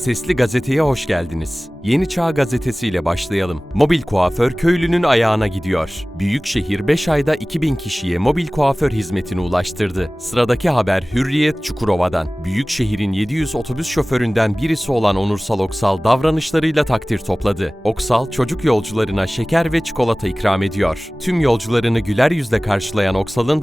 Sesli Gazete'ye hoş geldiniz. Yeni Çağ Gazetesi ile başlayalım. Mobil kuaför köylünün ayağına gidiyor. Büyükşehir 5 ayda 2000 kişiye mobil kuaför hizmetini ulaştırdı. Sıradaki haber Hürriyet Çukurova'dan. Büyükşehir'in 700 otobüs şoföründen birisi olan Onursal Oksal davranışlarıyla takdir topladı. Oksal çocuk yolcularına şeker ve çikolata ikram ediyor. Tüm yolcularını güler yüzle karşılayan Oksal'ın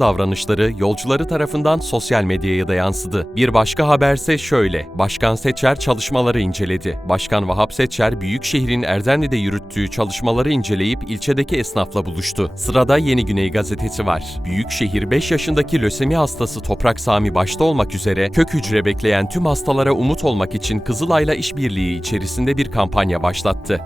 davranışları yolcuları tarafından sosyal medyaya da yansıdı. Bir başka haberse şöyle. Başkan Seçer çalışmaları inceledi. Başkan Vahap Seçer, Büyükşehir'in Erdemli'de yürüttüğü çalışmaları inceleyip ilçedeki esnafla buluştu. Sırada Yeni Güney gazetesi var. Büyükşehir 5 yaşındaki lösemi hastası Toprak Sami başta olmak üzere kök hücre bekleyen tüm hastalara umut olmak için Kızılay'la işbirliği içerisinde bir kampanya başlattı.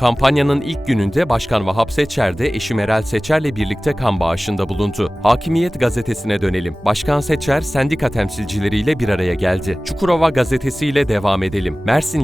Kampanyanın ilk gününde Başkan Vahap Seçer de eşi Meral Seçer'le birlikte kan bağışında bulundu. Hakimiyet gazetesine dönelim. Başkan Seçer sendika temsilcileriyle bir araya geldi. Çukurova gazetesiyle devam edelim.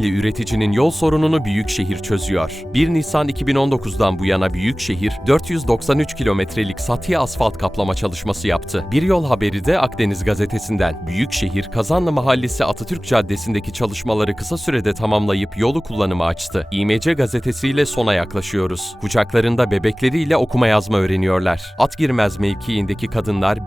Mersinli üreticinin yol sorununu Büyükşehir çözüyor. 1 Nisan 2019'dan bu yana Büyükşehir 493 kilometrelik sati asfalt kaplama çalışması yaptı. Bir yol haberi de Akdeniz gazetesinden. Büyükşehir Kazanlı Mahallesi Atatürk Caddesi'ndeki çalışmaları kısa sürede tamamlayıp yolu kullanıma açtı. İMC gazetesiyle sona yaklaşıyoruz. Kucaklarında bebekleriyle okuma yazma öğreniyorlar. At girmez mevkiindeki kadınlar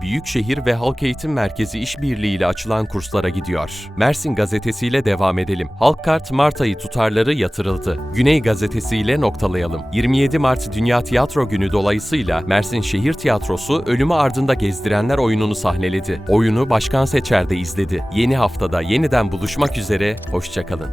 Büyükşehir ve Halk Eğitim Merkezi işbirliğiyle açılan kurslara gidiyor. Mersin gazetesiyle devam edelim. Halkkart Mart ayı tutarları yatırıldı. Güney gazetesiyle noktalayalım. 27 Mart Dünya Tiyatro Günü dolayısıyla Mersin Şehir Tiyatrosu Ölümü Ardında Gezdirenler oyununu sahneledi. Oyunu Başkan Seçer de izledi. Yeni haftada yeniden buluşmak üzere, hoşçakalın.